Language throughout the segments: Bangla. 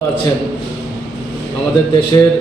আছেন আমাদের দেশের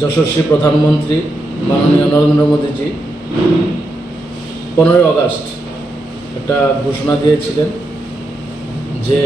যশস্বী প্রধানমন্ত্রী মাননীয় নরেন্দ্র মোদীজি। পনেরোই আগস্ট একটা ঘোষণা দিয়েছিলেন যে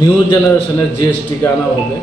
নিউ জেনারেশনের জিএসটিকে আনা হবে।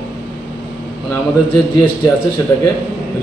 মানে আমাদের যে জিএসটি আছে সেটাকে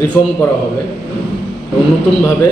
রিফর্ম করা হবে এবং নতুনভাবে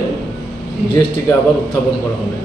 জিএসটিকে আবার উত্থাপন করা হবে।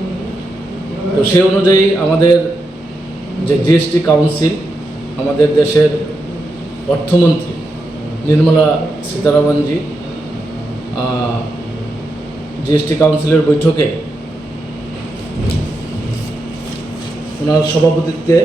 তো সে অনুযায়ী আমাদের যে জিএসটি কাউন্সিল আমাদের দেশের অর্থমন্ত্রী নির্মলা সীতারামনজি জিএসটি কাউন্সিলের বৈঠকে ওনার সভাপতিত্বে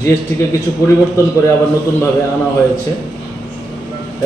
জিএসটিকে কিছু পরিবর্তন করে আবার নতুনভাবে আনা হয়েছে।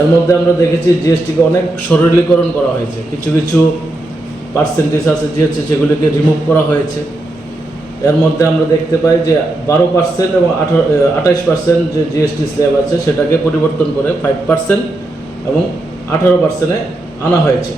এর মধ্যে আমরা দেখেছি জিএসটিকে অনেক সরলীকরণ করা হয়েছে। কিছু কিছু পার্সেন্টেজ আছে জিএসটি সেগুলিকে রিমুভ করা হয়েছে। এর মধ্যে আমরা দেখতে পাই যে বারো পার্সেন্ট এবং আঠারো পার্সেন্ট যে জিএসটি স্ল্যাব আছে, সেটাকে পরিবর্তন করে ফাইভ পার্সেন্ট এবং আঠারো পার্সেন্টে আনা হয়েছে।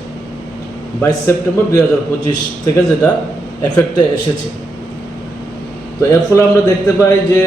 বাইশ সেপ্টেম্বর দুই হাজার পঁচিশ থেকে যেটা এফেক্টে এসেছে। তো এর ফলে আমরা দেখতে পাই যে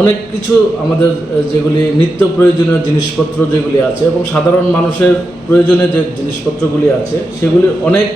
অনেক কিছু আমাদের যেগুলি নিত্য প্রয়োজনীয় জিনিসপত্র যেগুলি আছে এবং সাধারণ মানুষের প্রয়োজনে যে জিনিসপত্রগুলি আছে, সেগুলির অনেক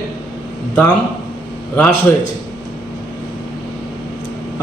দাম হ্রাস হয়েছে।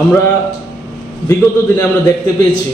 আমরা বিগত দিনে আমরা দেখতে পেয়েছি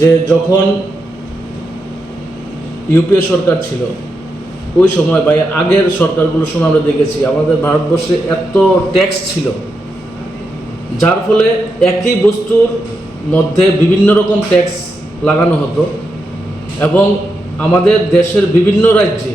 যে যখন ইউপিএ সরকার ছিল, ওই সময় বা আগের সরকারগুলোর সময় আমরা দেখেছি, আমাদের ভারতবর্ষে এত ট্যাক্স ছিল, যার ফলে একই বস্তুর মধ্যে বিভিন্ন রকম ট্যাক্স লাগানো হতো এবং আমাদের দেশের বিভিন্ন রাজ্যে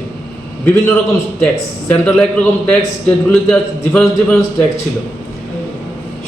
বিভিন্ন রকম ট্যাক্স সেন্ট্রাল একরকম ট্যাক্স স্টেটগুলিতে ডিফারেন্স ডিফারেন্স ট্যাক্স ছিল।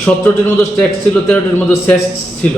সতেরোটির মতো ট্যাক্স ছিল, তেরোটির মতো সেস ছিল।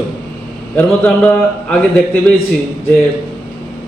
এর মধ্যে আমরা আগে দেখতে পেয়েছি যে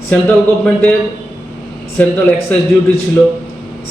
সেন্ট্রাল গভর্নমেন্টের সেন্ট্রাল এক্সাইজ ডিউটি ছিল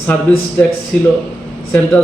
সার্ভিস ট্যাক্স ছিল সেন্ট্রাল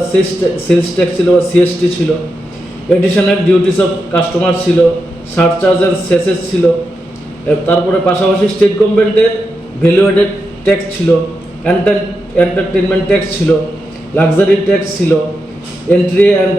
সেলস ট্যাক্স ছিল বা সিএসটি ছিল। এডিশনাল ডিউটিস অফ কাস্টমার ছিল সারচার্জ অ্যান্ড সেসেস ছিল। তারপরে পাশাপাশি স্টেট গভর্নমেন্টের ভ্যালুয়েটেড ট্যাক্স ছিল এন্টারটেনমেন্ট ট্যাক্স ছিল লাক্সারি ট্যাক্স ছিল। Entry and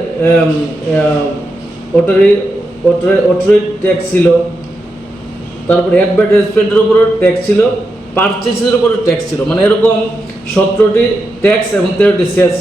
octroi octroi tax ছিল। তারপরে অ্যাডভার্টাইজমেন্টের উপরও ট্যাক্স ছিল পারচেসের উপরে ট্যাক্স ছিল। মানে এরকম সতেরোটি ট্যাক্স এবং তেরোটি সেস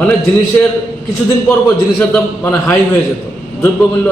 মানে জিনিসের, কিছুদিন পর পর জিনিসের দাম মানে হাই হয়ে যেত। দ্রব্যমূল্য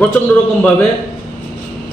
প্রচণ্ড রকমভাবে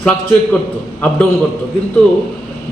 ফ্লাকচুয়েট করতো আপ ডাউন করতো। কিন্তু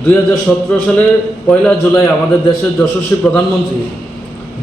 দুই হাজার সতেরো সালের পয়লা জুলাই আমাদের দেশের যশস্বী প্রধানমন্ত্রী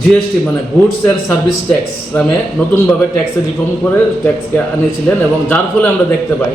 জিএসটি মানে গুডস অ্যান্ড সার্ভিস ট্যাক্স নামে নতুনভাবে ট্যাক্সে রিফর্ম করে ট্যাক্সকে আনিয়েছিলেন এবং যার ফলে আমরা দেখতে পাই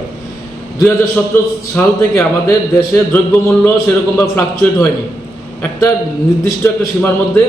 দু হাজার সতেরো সাল থেকে আমাদের দেশে দ্রব্যমূল্য সেরকমভাবে ফ্লাকচুয়েট হয়নি। একটা নির্দিষ্ট একটা সীমার মধ্যে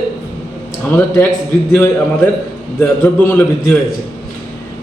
আমাদের ট্যাক্স বৃদ্ধি হয়ে, আমাদের দ্রব্যমূল্য বৃদ্ধি হয়েছে।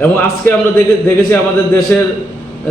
এবং আজকে আমরা দেখে, দেখেছি আমাদের দেশের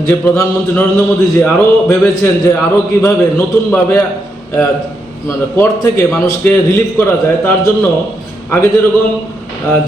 যে প্রধানমন্ত্রী নরেন্দ্র মোদী যে আরও ভেবেছেন যে আরও কীভাবে নতুনভাবে মানে কর থেকে মানুষকে রিলিফ করা যায়, তার জন্য আগে যেরকম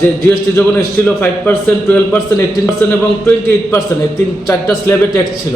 যে জিএসটি যখন এসেছিল five percent twelve percent eighteen percent এবং টোয়েন্টি এইট পার্সেন্ট এই তিন, চারটা স্ল্যাবে ট্যাক্স ছিল।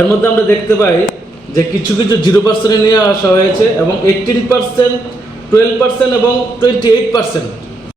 এর মধ্যে আমরা দেখতে পাই যে কিছু কিছু জিরো পার্সেন্টে নিয়ে আসা হয়েছে এবং এইটিন পার্সেন্ট টুয়েলভ পার্সেন্ট এবং twenty eight percent